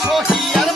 说起呀。